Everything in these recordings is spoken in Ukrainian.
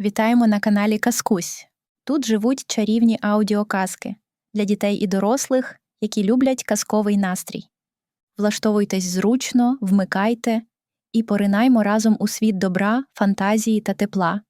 Вітаємо на каналі Казкусь. Тут живуть чарівні аудіоказки для дітей і дорослих, які люблять казковий настрій. Влаштовуйтесь зручно, вмикайте і поринаймо разом у світ добра, фантазії та тепла.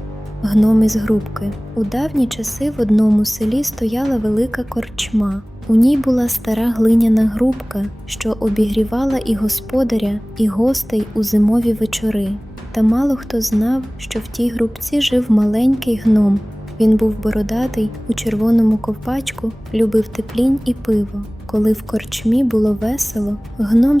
Гном із грубки. У давні часи в одному селі стояла велика корчма. У ній була стара глиняна грубка, що обігрівала і господаря, і гостей у зимові вечори. Та мало хто знав, що в тій грубці жив маленький гном. Він був бородатий у червоному ковпачку, любив теплінь і пиво. Коли в корчмі було весело, гном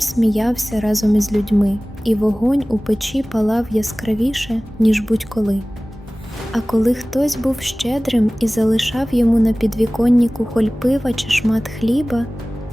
сміявся разом із людьми, і вогонь у печі палав яскравіше, ніж будь-коли. А коли хтось був щедрим і залишав йому на підвіконні кухоль пива чи шмат хліба,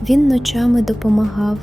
він ночами допомагав,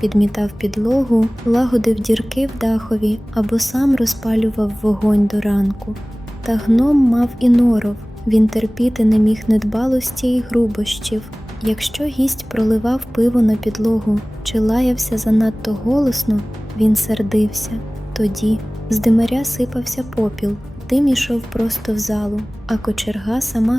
підмітав підлогу, лагодив дірки в дахові або сам розпалював вогонь до ранку. Та гном мав і норов, він терпіти не міг недбалості й грубощів. Якщо гість проливав пиво на підлогу чи лаявся занадто голосно, він сердився. Тоді з димаря сипався попіл, Дим ішов просто в залу, а кочерга сама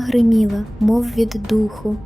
гриміла, мов від духу.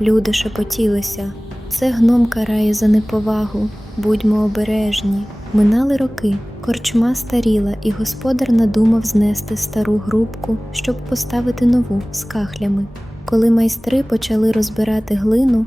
Люди шепотілися. Це гном карає за неповагу, будьмо обережні. Минали роки, корчма старіла, і господар надумав знести стару грубку, щоб поставити нову з кахлями. Коли майстри почали розбирати глину,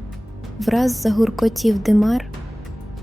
враз загуркотів димар,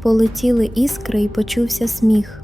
полетіли іскри і почувся сміх.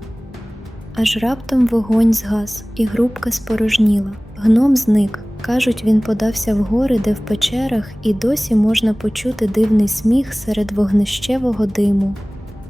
Аж раптом вогонь згас, і грубка спорожніла. Гном зник. Кажуть, він подався в гори, де в печерах і досі можна почути дивний сміх серед вогнищевого диму.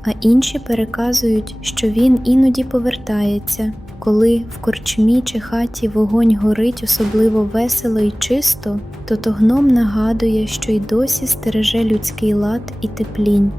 А інші переказують, що він іноді повертається, коли в корчмі чи хаті вогонь горить особливо весело і чисто, то то гном нагадує, що й досі стереже людський лад і теплінь.